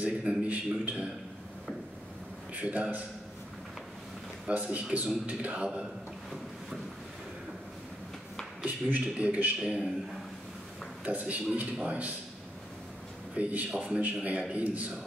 segne mich, Mütter, für das, was ich gesündigt habe. Ich möchte dir gestehen, dass ich nicht weiß, wie ich auf Menschen reagieren soll,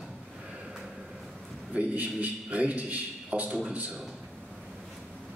wie ich mich richtig ausdrücken soll,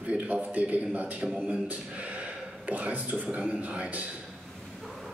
wird auf der gegenwärtige Moment bereits zur Vergangenheit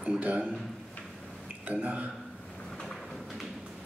und dann, danach,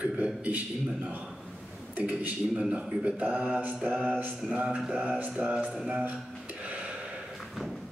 übe ich immer noch, denke ich immer noch über das, das, danach, das, das, danach.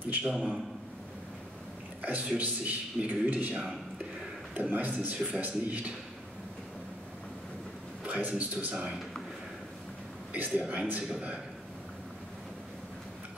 Ich glaube, es fühlt sich mir gütig an, denn meistens hilft es nicht. Präsent zu sein ist der einzige Weg.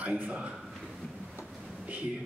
Einfach hier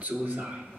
zu sein.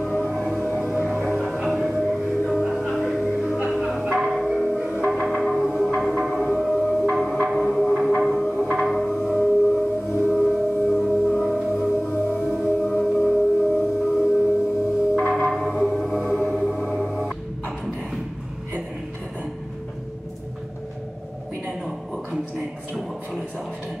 What follows after.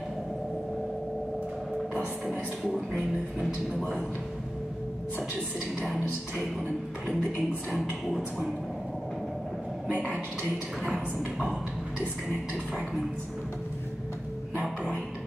Thus, the most ordinary movement in the world, such as sitting down at a table and pulling the inkstand towards one, may agitate a thousand odd, disconnected fragments, now bright,